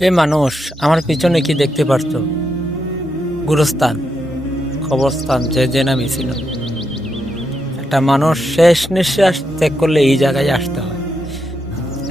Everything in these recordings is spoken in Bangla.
এ মানুষ, আমার পিছনে কি দেখতে পারছ? গুরুস্থান, কবরস্থান যে যে নামই ছিল। একটা মানুষ শেষ নিঃশ্বাস ত্যাগ করলে এই জায়গায় আসতে হয়।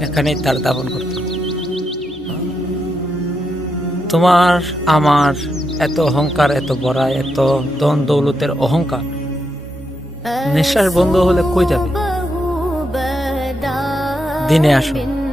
এখানেই তার দাপন করতে। তোমার, আমার, এত অহংকার, এত বড় এত দন দৌলতের অহংকার। নিঃশ্বাস বন্ধ হলে কই যাবে? দিনে আসো।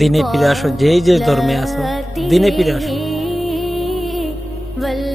দিনে ফিরে আসো যেই যে ধর্মে আসো দিনে ফিরে আসো।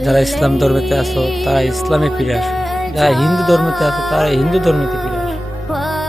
যারা ইসলাম ধর্মেতে আসো তারা ইসলামে ফিরে আসো। যারা হিন্দু ধর্মেতে আসো তারা হিন্দু ধর্মেতে ফিরে আসো।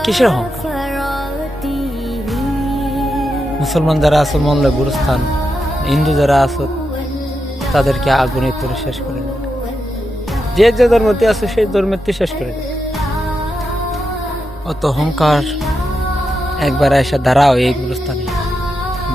কিসের অহংকার? মুসলমান যারা আছো মল্ল গুরুস্থান হিন্দু যারা আছো তাদেরকে আগুনে করে শেষ করে দেবে যে যে ধর্মতে আছো সেই ধর্মেতে শেষ করে দেবে অত অহংকার একবার এসে দাঁড়াও এই গুরুস্থানে।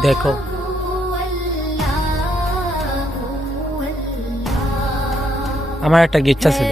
দেখো। আমার একটা গিচ্ছা ছিল।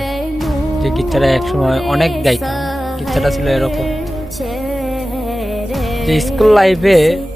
যে গিচ্ছাটা একসময় অনেক গাইতাম। গিচ্ছাটা ছিল এরকম। যে স্কুল লাইফে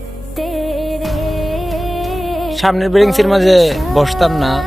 সামনের বেরিংসির মাঝে বসতাম না।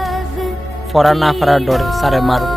পড়া না পড়ার ডরে স্যারে মারব।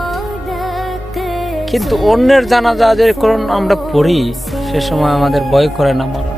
কিন্তু অন্যের জানাজা যে কোন আমরা পড়ি, সে সময় আমাদের ভয় করে না কারণ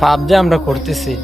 পাপ যে আমরা করতেছি।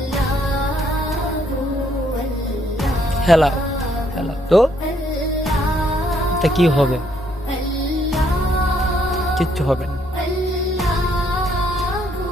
হেলা হেলা। তো? তা কি হবে? কিচ্ছু হবে না।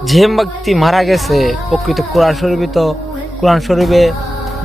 যে ব্যক্তি মারা গেছে, প্রকৃত কোরআন শরীফে তো, কোরআন শরীফে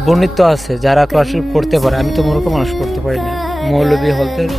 বর্ণিত আছে, যারা কোরআন শরীফ পড়তে পারে। আমি তো মূর্খ মানুষ পড়তে পারি না। মৌলবী হলতের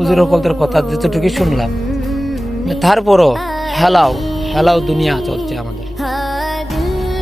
উজুর হলতের কথা যতটুকু শুনলাম। তারপরও হেলাও। হেলাও দুনিয়া চলছে আমাদের।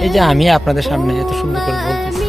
এই যে আমি আপনাদের সামনে এত সুন্দর করে বলতেছি।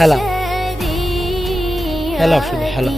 হেলাও। হেলাও শুধু, হেলাও।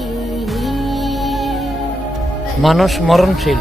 মানুষ মরণশীল,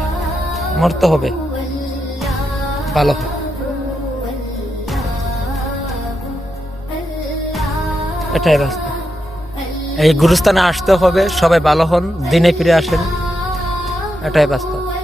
মরতে হবে। ভালো হবে এটাই রাস্তা। এই গুরুস্থানে আসতে হবে, সবাই ভালো হন, দিনে ফিরে আসেন। এটাই বাস্তব